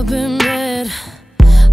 up in bed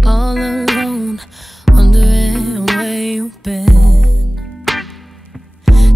all alone, wondering where you've been.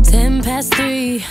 Ten past three,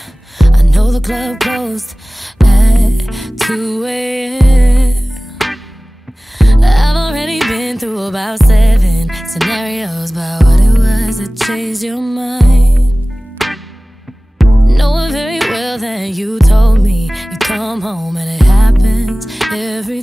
I know the club closed at 2 a.m. I've already been through about seven scenarios about what it was that changed your mind. Knowing very well that you told me you'd come home and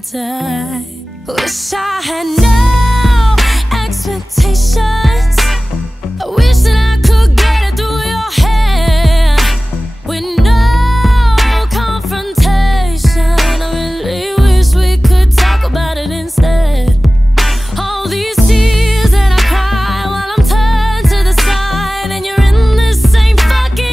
time. Wish I had no expectations.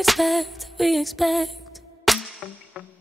Expect, we expect.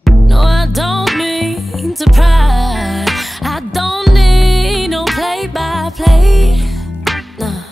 No, I don't mean to pry. I don't need no play by play. Nah.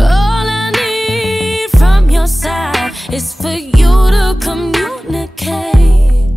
All I need from your side is for you to communicate.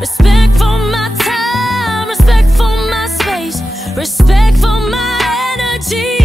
Respect for my time, respect for my space, respect for my energy.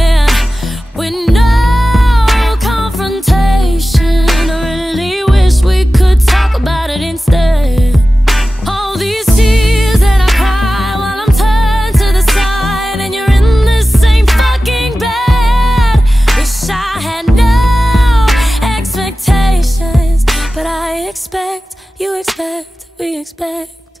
Expect, you expect, we expect.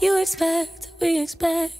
You expect, we expect.